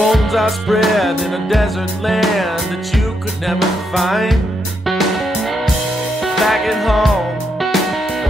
Arms are spread in a desert land that you could never find. Back at home,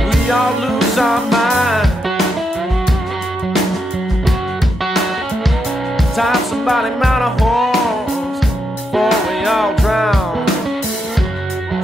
we all lose our mind. Time somebody mount a horse before we all drown.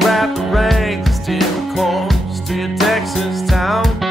Grab the reins steer a course to your Texas town.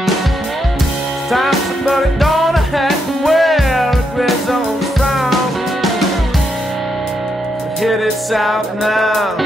So out now,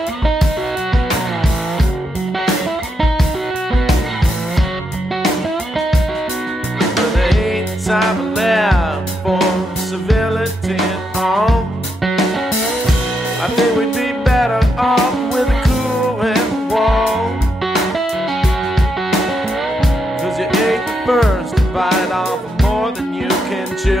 to bite off more than you can chew.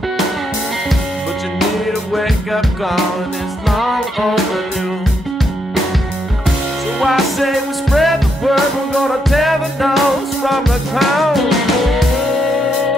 But you need a wake up call and it's long overdue. So I say we spread the word, we're gonna tear the nose from the crown.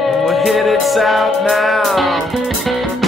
And we'll hit it south now.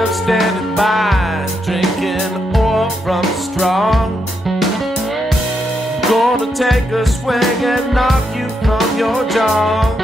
Of standing by, drinking oil from the straw, gonna take a swing and knock you from your jaw.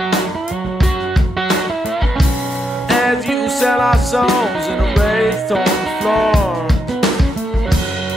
As you sell our souls in a race on the floor,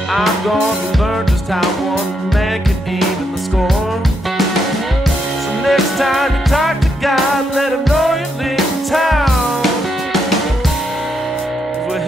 I'm gonna learn just how one man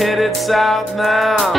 headed south now.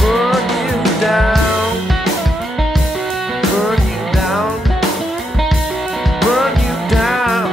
Burn you down. Burn you down. Burn you down.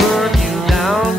Burn you down.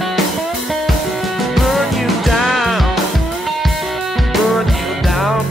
Burn you down. Burn you down.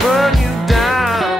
Burn you down.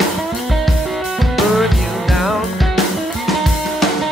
Burn you down.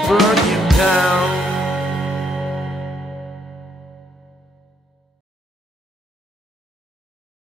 Burn you down.